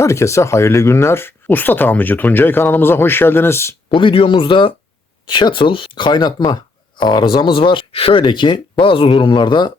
Herkese hayırlı günler. Usta Tamirci Tuncay kanalımıza hoş geldiniz. Bu videomuzda kettle kaynatma arızamız var. Şöyle ki bazı durumlarda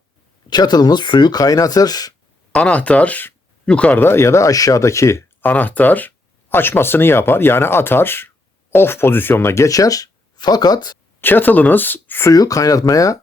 kettle'ımız suyu kaynatır. Anahtar yukarıda ya da aşağıdaki anahtar açmasını yapar. Yani atar. Off pozisyonuna geçer. Fakat kettle'ınız suyu kaynatmaya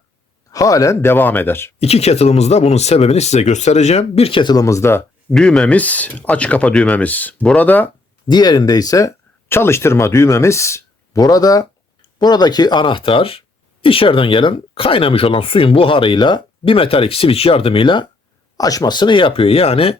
halen devam eder. İki kettle'ımızda bunun sebebini size göstereceğim. Bir kettle'ımızda düğmemiz, aç kapa düğmemiz burada. Diğerinde ise çalıştırma düğmemiz burada. Buradaki anahtar içeriden gelen kaynamış olan suyun buharıyla bir metalik switch yardımıyla açmasını yapıyor. Yani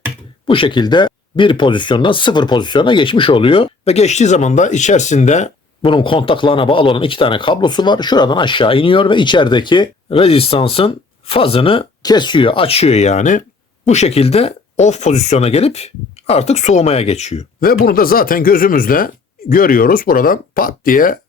bu şekilde bir pozisyondan sıfır pozisyona geçmiş oluyor. Ve geçtiği zaman da içerisinde bunun kontaklarına bağlı olan iki tane kablosu var. Şuradan aşağı iniyor ve içerideki rezistansın fazını kesiyor, açıyor yani. Bu şekilde off pozisyona gelip artık soğumaya geçiyor. Ve bunu da zaten gözümüzle görüyoruz. Buradan pat diye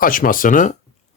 açmasını,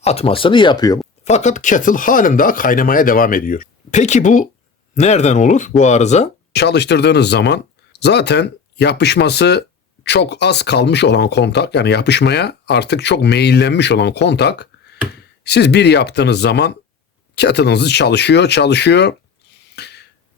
atmasını yapıyor. Fakat kettle halen daha kaynamaya devam ediyor. Peki bu nereden olur bu arıza? Çalıştırdığınız zaman zaten yapışması çok az kalmış olan kontak yani yapışmaya artık çok meyillenmiş olan kontak siz bir yaptığınız zaman kettle'ınız çalışıyor çalışıyor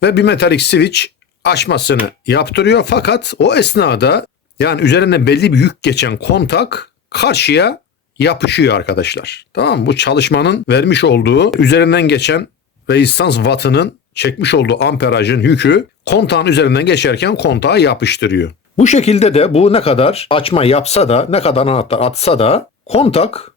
ve bir metalik switch açmasını yaptırıyor fakat o esnada yani üzerine belli bir yük geçen kontak karşıya yapışıyor arkadaşlar. Tamam mı? Bu çalışmanın vermiş olduğu üzerinden geçen rezistans wattının çekmiş olduğu amperajın yükü kontağın üzerinden geçerken kontağa yapıştırıyor. Bu şekilde de bu ne kadar açma yapsa da ne kadar anahtar atsa da kontak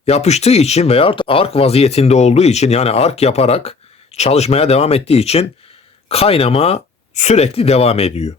yapıştığı için veya ark vaziyetinde olduğu için yani ark yaparak çalışmaya devam ettiği için kaynama sürekli devam ediyor.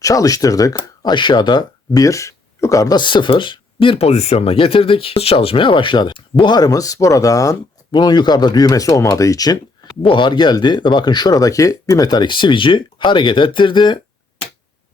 Çalıştırdık. Aşağıda 1, yukarıda 0. Bir pozisyonuna getirdik. Çalışmaya başladı. Buharımız buradan bunun yukarıda düğmesi olmadığı için buhar geldi ve bakın şuradaki bir metalik switch'i hareket ettirdi.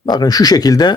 Bakın şu şekilde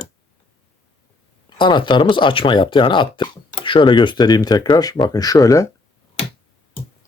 anahtarımız açma yaptı. Yani attı. Şöyle göstereyim tekrar. Bakın şöyle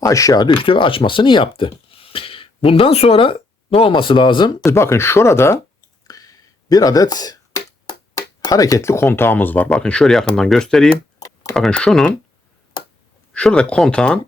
aşağı düştü ve açmasını yaptı. Bundan sonra ne olması lazım? Bakın şurada bir adet hareketli kontağımız var. Bakın şöyle yakından göstereyim. Bakın şunun şurada kontağın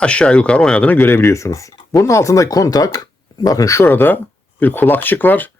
aşağı yukarı oynadığını görebiliyorsunuz. Bunun altındaki kontak bakın şurada bir kulakçık var.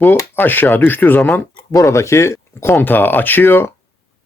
Bu aşağı düştüğü zaman buradaki kontağı açıyor.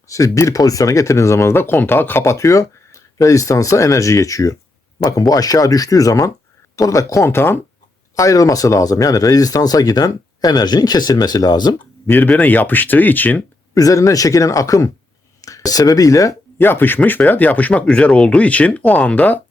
Siz bir pozisyona getirdiğiniz zaman da kontağı kapatıyor. Rezistansa enerji geçiyor. Bakın bu aşağı düştüğü zaman burada kontağın ayrılması lazım. Yani rezistansa giden enerjinin kesilmesi lazım. Birbirine yapıştığı için üzerinden çekilen akım sebebiyle yapışmış veya yapışmak üzere olduğu için o anda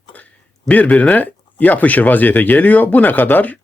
birbirine yapışır vaziyete geliyor. Bu ne kadar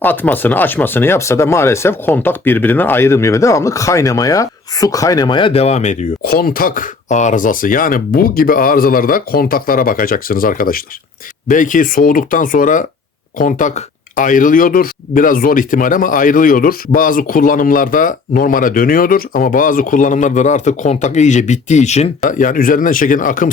atmasını açmasını yapsa da maalesef kontak birbirinden ayrılmıyor ve devamlı kaynamaya su kaynamaya devam ediyor. Kontak arızası yani bu gibi arızalarda kontaklara bakacaksınız arkadaşlar. Belki soğuduktan sonra kontak ayrılıyordur. Biraz zor ihtimal ama ayrılıyordur. Bazı kullanımlarda normale dönüyordur ama bazı kullanımlarda da artık kontak iyice bittiği için yani üzerinden çeken akım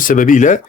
sebebiyle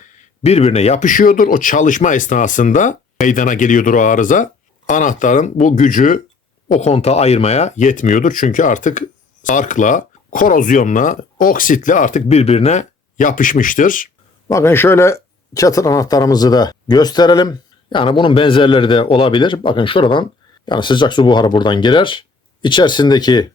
birbirine yapışıyordur. O çalışma esnasında meydana geliyordur o arıza. Anahtarın bu gücü o kontağı ayırmaya yetmiyordur. Çünkü artık arkla, korozyonla, oksitle artık birbirine yapışmıştır. Bakın şöyle çatır anahtarımızı da gösterelim. Yani bunun benzerleri de olabilir. Bakın şuradan yani sıcak su buharı buradan girer. İçerisindeki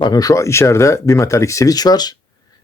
bakın şu içeride bir metalik switch var.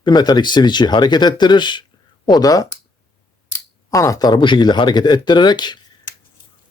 Bir metalik switch'i hareket ettirir. O da anahtarı bu şekilde hareket ettirerek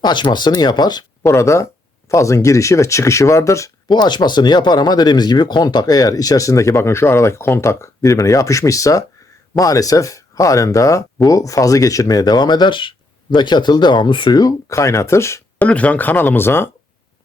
açmasını yapar. Burada fazın girişi ve çıkışı vardır. Bu açmasını yapar ama dediğimiz gibi kontak eğer içerisindeki bakın şu aradaki kontak birbirine yapışmışsa maalesef halen daha bu fazı geçirmeye devam eder ve kettle devamlı suyu kaynatır. Lütfen kanalımıza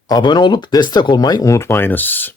abone olup destek olmayı unutmayınız.